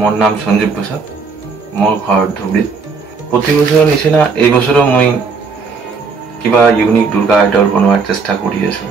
মোৰ নাম সঞ্জীৱ প্ৰসাদ মোৰ ঘৰ ধুবুৰীত প্ৰতি বছৰৰ নিচিনা এই বছৰো মই কিবা ইউনিক দুৰ্গা আইডল বনোৱাৰ চেষ্টা কৰি আছোঁ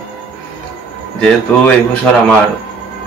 যিহেতু এই বছৰ আমাৰ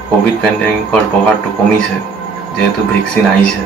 ক'ভিড পেণ্ডেমিকৰ প্ৰভাৱটো কমিছে যিহেতু ভেকচিন আহিছে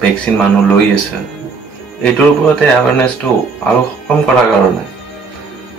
ভেকচিন মানুহ লৈ আছে এইটোৰ ওপৰতে এৱাৰনেছটো আৰু সক্ষম কৰাৰ কাৰণে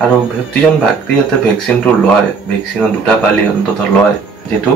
আৰু ব্যক্তিজন ব্যক্তি যাতে ভেকচিনটো লয় ভেকচিনৰ দুটা পালি অন্তত লয় যিটো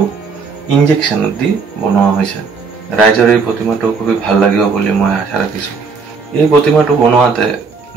ইনজেকশ্যনত দি বনোৱা হৈছে ৰাইজৰ এই প্ৰতিমাটো খুবেই ভাল লাগিব বুলি মই আশা ৰাখিছোঁ। এই প্ৰতিমাটো বনোৱাতে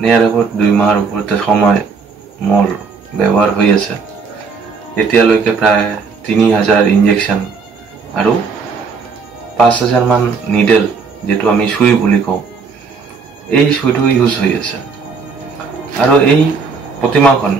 নিয়াৰ এবাউট দুই মাহৰ ওপৰতে সময় মোৰ ব্যৱহাৰ হৈ আছে। এতিয়ালৈকে প্ৰায় তিনি হাজাৰ ইনজেকশ্যন আৰু পাঁচ হাজাৰমান নিডেল যিটো আমি চুই বুলি কওঁ এই চুইটো ইউজ হৈ আছে। আৰু এই প্ৰতিমাখন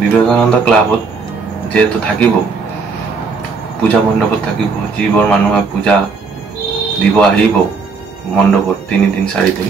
বিবেকানন্দ ক্লাবত যিহেতু থাকিব পূজা মণ্ডপত থাকিব যিবোৰ মানুহে পূজা দিব আহিব মণ্ডপত তিনিদিন চাৰিদিন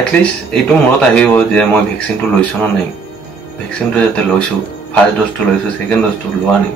এটলিষ্ট এইটো মূৰত আহিব যে মই ভেকচিনটো লৈছোঁ নে নাই। ভেকচিনটো যাতে লৈছোঁ ফাৰ্ষ্ট ড'জটো লৈছোঁ ছেকেণ্ড ড'জটো লোৱা নাই।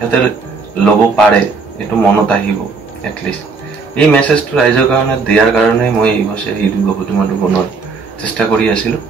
যাতে ল'ব পাৰে এইটো মনত আহিব এটলিষ্ট এই মেছেজটো ৰাইজৰ কাৰণে দিয়াৰ কাৰণে মই এই বছৰ এই দুৰ্গা প্ৰতিমাটো বনোৱাৰ চেষ্টা কৰি আছিলোঁ।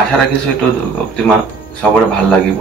আশা ৰাখিছোঁ এইটো প্ৰতিমা চবৰে ভাল লাগিব।